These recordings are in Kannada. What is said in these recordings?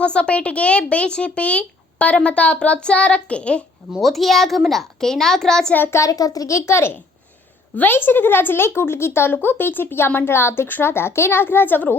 ಹೊಸಪೇಟೆಗೆ ಬಿಜೆಪಿ ಪರಮತ ಪ್ರಚಾರಕ್ಕೆ ಮೋದಿ ಆಗಮನ ಕೆ ನಾಗರಾಜ ಕಾರ್ಯಕರ್ತರಿಗೆ ಕರೆ. ವಿಜಯನಗರ ಜಿಲ್ಲೆ ಕೂಡ್ಲಿಗಿ ತಾಲೂಕು ಬಿಜೆಪಿಯ ಮಂಡಳ ಅಧ್ಯಕ್ಷರಾದ ಕೆ ನಾಗರಾಜ್ ಅವರು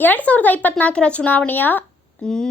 ಎರಡ್ ಸಾವಿರದ ಇಪ್ಪತ್ನಾಲ್ಕರ ಚುನಾವಣೆಯ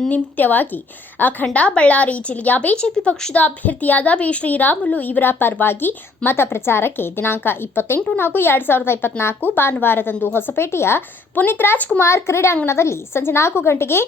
ನಿಮಿತ್ತವಾಗಿ ಅಖಂಡ ಬಳ್ಳಾರಿ ಜಿಲ್ಲೆಯ ಬಿಜೆಪಿ ಪಕ್ಷದ ಅಭ್ಯರ್ಥಿಯಾದ ಬಿ. ಶ್ರೀರಾಮುಲು ಇವರ ಪರವಾಗಿ ಮತ ಪ್ರಚಾರಕ್ಕೆ ದಿನಾಂಕ ಇಪ್ಪತ್ತೆಂಟು ನಾಲ್ಕು ಎರಡು ಸಾವಿರದ ಇಪ್ಪತ್ನಾಲ್ಕು ಭಾನುವಾರದಂದು ಹೊಸಪೇಟೆಯ ಪುನೀತ್ ರಾಜ್ಕುಮಾರ್ ಕ್ರೀಡಾಂಗಣದಲ್ಲಿ ಸಂಜೆ ನಾಲ್ಕು ಗಂಟೆಗೆ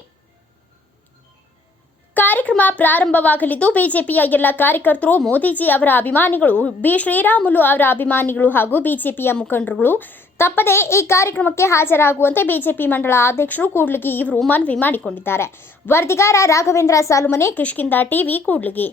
ಕಾರ್ಯಕ್ರಮ ಪ್ರಾರಂಭವಾಗಲಿದ್ದು, ಬಿಜೆಪಿಯ ಎಲ್ಲ ಕಾರ್ಯಕರ್ತರು, ಮೋದಿಜಿ ಅವರ ಅಭಿಮಾನಿಗಳು, ಬಿ. ಶ್ರೀರಾಮುಲು ಅವರ ಅಭಿಮಾನಿಗಳು ಹಾಗೂ ಬಿಜೆಪಿಯ ಮುಖಂಡರುಗಳು ತಪ್ಪದೆ ಈ ಕಾರ್ಯಕ್ರಮಕ್ಕೆ ಹಾಜರಾಗುವಂತೆ ಬಿಜೆಪಿ ಮಂಡಳ ಅಧ್ಯಕ್ಷರು ಕೂಡ್ಲಿಗಿ ಇವರು ಮನವಿ ಮಾಡಿಕೊಂಡಿದ್ದಾರೆ. ವರದಿಗಾರ ರಾಘವೇಂದ್ರ ಸಾಲುಮನೆ ಕಿಷ್ಕಿಂದ ಟಿವಿ ಕೂಡ್ಲಿಗಿ.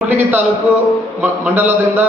ಕೂಡ್ಲಿಗಿ ತಾಲೂಕು ಮಂಡಲದಿಂದ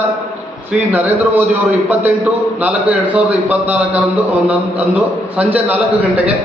ಶ್ರೀ ನರೇಂದ್ರ ಮೋದಿ ಅವರು ಇಪ್ಪತ್ತೆಂಟು, ನಾಲ್ಕು ಎರಡು ಸಾವಿರದ ಇಪ್ಪತ್ನಾಲ್ಕರಂದು ಒಂದೊಂದು ಸಂಜೆ ನಾಲ್ಕು ಗಂಟೆಗೆ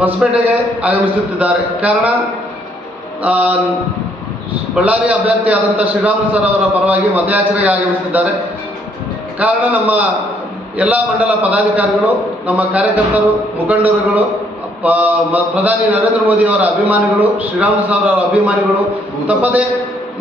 ಹೊಸಪೇಟೆಗೆ ಆಗಮಿಸುತ್ತಿದ್ದಾರೆ. ಕಾರಣ ಬಳ್ಳಾರಿ ಅಭ್ಯರ್ಥಿಯಾದಂಥ ಶ್ರೀರಾಮ್ ಸರ್ ಅವರ ಪರವಾಗಿ ಮತಯಾಚನೆಗೆ ಆಗಮಿಸಿದ್ದಾರೆ ಕಾರಣ ನಮ್ಮ ಎಲ್ಲ ಮಂಡಲ ಪದಾಧಿಕಾರಿಗಳು, ನಮ್ಮ ಕಾರ್ಯಕರ್ತರು, ಮುಖಂಡರುಗಳು ಪ್ರಧಾನಿ ನರೇಂದ್ರ ಮೋದಿ ಅವರ ಅಭಿಮಾನಿಗಳು, ಶ್ರೀರಾಮ್ ಸರ್ ಅವರ ಅಭಿಮಾನಿಗಳು, ತಪ್ಪದೇ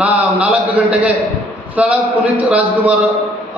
ನಾ, ನಾಲ್ಕು ಗಂಟೆಗೆ ಸ್ಥಳ ಪುನೀತ್ ರಾಜ್ಕುಮಾರ್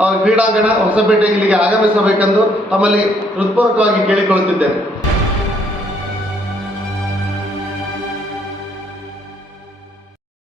ಅವರ ಕ್ರೀಡಾಂಗಣ ಹೊಸಪೇಟೆ ಇಲ್ಲಿಗೆ ಆಗಮಿಸಬೇಕೆಂದು ತಮ್ಮಲ್ಲಿ ಹೃತ್ಪೂರ್ವಕವಾಗಿ ಕೇಳಿಕೊಳ್ಳುತ್ತಿದ್ದೇನೆ.